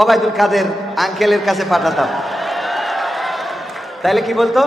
ওবায়দুল কাদের আঙ্কেলের কাছে পাঠাতাম। তাইলে কি বলতো?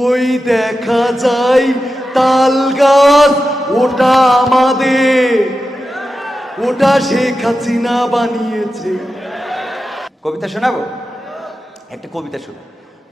ওই দেখা যায় তাল গাছ ওটা আমাদের। ওটা শেখ হাসিনা বানিয়েছে। কবিতা শোনাবো? একটা কবিতা শোনো।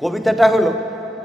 কবিতাটা হলো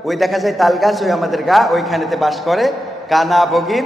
ওই দেখা যায় তাল গাছ ওই আমাদের গা ওইখানেতে বাস করে কানা বগির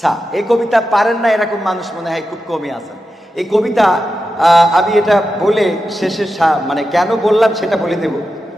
সা এই কবিতা পারেন না এরকম মানুষ মনে হয় খুব কমই আছেন। এই কবিতা আমি এটা বলে শেষে মানে কেন বললাম সেটা বলে দেব।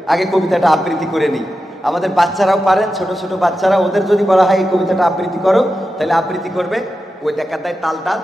আগে কবিতাটা আবৃত্তি করে নিই। আমাদের বাচ্চারাও পারেন, ছোট ছোট বাচ্চারা, ওদের যদি বলা হয় এই কবিতাটা আবৃত্তি করো, তাহলে আবৃত্তি করবে, ওই দেখা দেয় তাল তাল,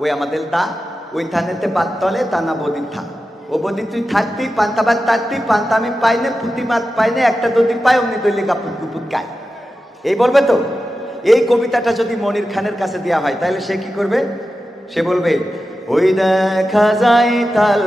ওই আমাদের দা, ওই থানেতে পাত তলে তানা বদির থা। ও বদি তুই থাকতি, পান্তা পান্তাবাদ তাকতি পান্তা আমি পাইনে পুঁতি মাত পাইনে একটা যদি পাই, অমনি দৈলে কাপুত কুপুত গায়। এই বলবে তো? এই কবিতাটা যদি মনির খানের কাছে দেওয়া হয়, তাহলে সে কি করবে? সে বলবে ওই দেখা যায় তাল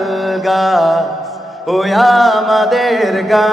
গাছ, ওই আমাদের গা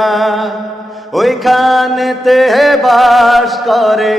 ওইখানেতে বাস করে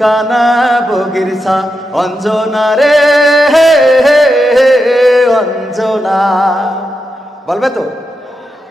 কানা বগির সা অঞ্জনা রে, হে হে অঞ্জনা। বলবে তো?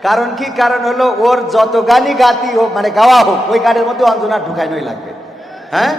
কারণ কি? কারণ হলো ওর যত গানই গাতি হোক মানে গাওয়া হোক, ওই গানের মধ্যে অঞ্জনা ঢুকাই নই লাগবে। হ্যাঁ?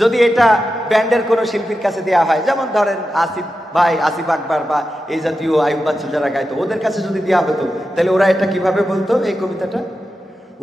যদি এটা ব্যান্ডের কোনো শিল্পীর কাছে দেওয়া হয়, যেমন ধরেন আসিফ ভাই, আসিফ আকবর বা এই জাতীয় আয়ুব বাচ্চু যারা গাইতো, ওদের কাছে যদি দেওয়া হতো, তাহলে ওরা এটা কীভাবে বলতো এই কবিতাটা?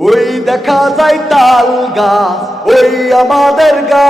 ওই দেখা যায় তাল গাছ, ওই আমাদের গা,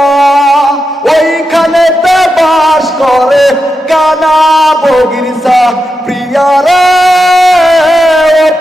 ওইখানেতে বাস করে কানা বগিরসা প্রিয়া রে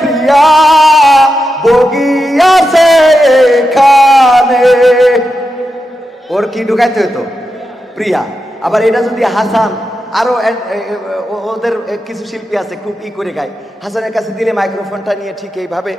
প্রিয়া। ওর কি ঢুকাইতে হতো প্রিয়া। আবার এটা যদি হাসান, আরও এ- এ- এ- ও- ওদের কিছু শিল্পী আছে, খুব ই করে গায়। হাসানের কাছে দিলে মাইক্রোফোনটা নিয়ে ঠিক এইভাবে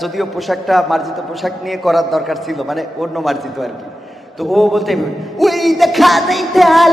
যদিও পোশাকটা, মার্জিত পোশাক নিয়ে করার দরকার ছিল মানে অন্য মার্জিত আর কি। তো ও বলতে ওই দেখা যায় তাল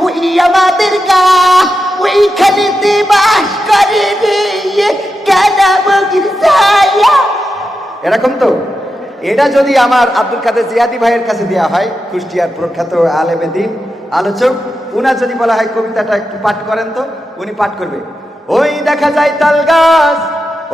ওই আমাদের গা, ওইখানেতে বাস করে এরকম তো? এটা যদি আমার আব্দুল কাদের জিয়াদি ভাইয়ের কাছে দেওয়া হয়, কুষ্টিয়ার প্রখ্যাত আলেমেদিন আলোচক, উনার যদি বলা হয় কবিতাটা একটু পাঠ করেন তো, উনি পাঠ করবে, ওই দেখা যায় তাল গাছ,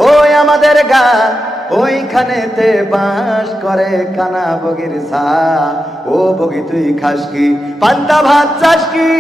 ওই আমাদের গা, ওইখানেতে বাস করে কানা বগির সা ও বগি তুই খাস কি, পান্তা ভাত চাস কি?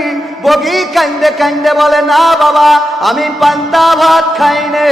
বগি কান্দে কান্দে বলে, না বাবা, আমি পান্তা ভাত খাইনে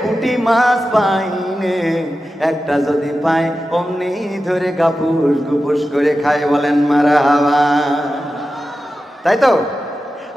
পুটি মাছ পাইনে একটা যদি পাই অমনি ধরে গাপুস গুপুস করে খায় বলেন মারা হাওয়া তাই তো?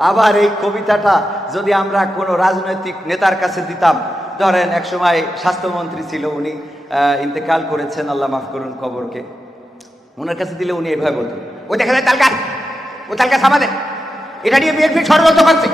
আবার এই কবিতাটা যদি আমরা কোনো রাজনৈতিক নেতার কাছে দিতাম, ধরেন একসময় স্বাস্থ্যমন্ত্রী ছিল উনি ইন্তেকাল করেছেন, আল্লাহ মাফ করুন কবরকে। ওনার কাছে দিলে উনি এভাবে বলতেন ও দেখা যায় তাল গাছ ও তাল গাছ আমাদের, এটা নিয়ে বিএনপি ষড়যন্ত্র করছে।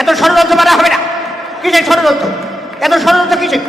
এত ষড়যন্ত্র মারা হবে না কিসের ষড়যন্ত্র এত ষড়যন্ত্র কিসের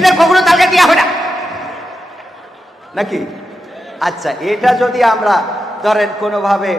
বিএনপিদের কখনো তাল দেওয়া হবে না। নাকি? আচ্ছা এটা যদি আমরা ধরেন কোনোভাবে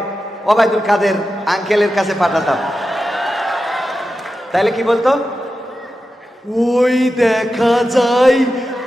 ওবায়দুল কাদের আঙ্কেলের কাছে পাঠাতাম, তাহলে কি বলতো? ওই দেখা যায়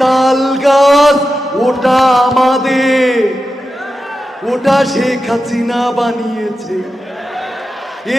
তাল গাছ, ওটা আমাদের, ওটা শেখ হাসিনা বানিয়েছে।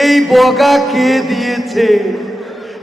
এই বগা কে দিয়েছে?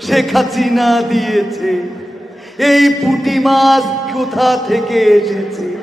শেখ হাসিনা দিয়েছে। এই পুঁটি মাছ কোথা থেকে এসেছে?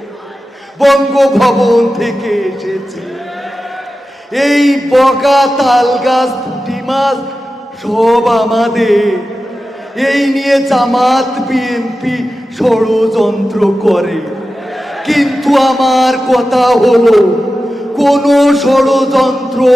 বঙ্গভবন থেকে এসেছে। এই বগা তাল গাছ পুঁটি মাছ সব আমাদের। এই নিয়ে জামাত বিএনপি ষড়যন্ত্র করে। কিন্তু আমার কথা হলো, কোন ষড়যন্ত্র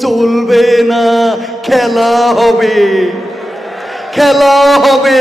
চলবে না, খেলা হবে। খেলা হবে।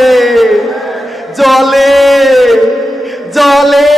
জলে জলে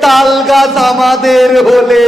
তাল গাছ আমাদের হলে,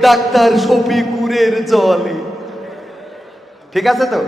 ডাক্তার শফিকুরের জলে। ঠিক আছে তো?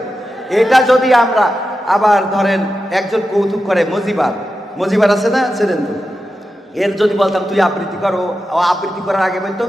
এটা যদি আমরা আবার ধরেন একজন কৌতুক করে, মজিবার। মজিবার আছে না? ছিলেন তো। এর যদি বলতাম, তুই আবৃত্তি করো। আবৃত্তি করার আগে বলতো?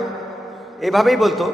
এভাবেই বলতো।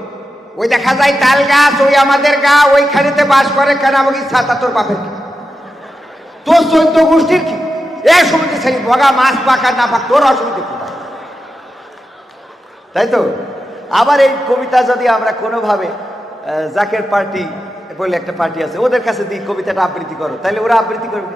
ওই দেখা যায় তাল গাছ ওই আমাদের গা ওইখানেতে বাস করে কেনামগি ছাতা তোর বাপের তোর চৈত্য গোষ্ঠীর কি? এ সমিতি সেই বগা মাছ পাকা না পাক, তোর অসুবিধে তাই তো? আবার এই কবিতা যদি আমরা কোনোভাবে জাকের পার্টি বলে একটা পার্টি আছে, ওদের কাছে দিই কবিতাটা আবৃত্তি করো তাহলে ওরা আবৃত্তি করবে।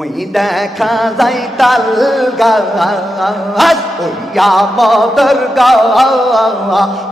ওই দেখা যাই তাল গাছ, ওই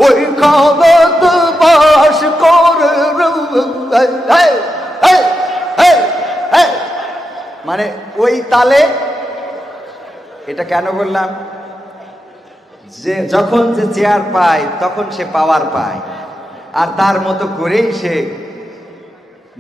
ওই খাবত বাস করে। মানে ওই তালে, এটা কেন বললাম? যে যখন যে চেয়ার পায়, তখন সে পাওয়ার পায়। আর তার মতো করেই সে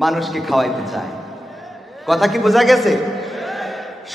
মানুষকে খাওয়াইতে চায়। কথা কি বোঝা গেছে?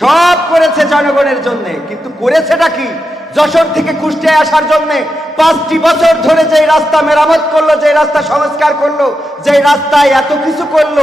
সব করেছে জনগণের জন্য, কিন্তু করেছেটা কি? যশোর থেকে কুষ্টিয়ায় আসার জন্য পাঁচটি বছর ধরে যে রাস্তা মেরামত করল যে রাস্তা সংস্কার করল যে রাস্তায় এত কিছু করল,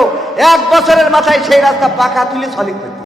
এক বছরের মাথায় সেই রাস্তা পাকা তুলে সলিড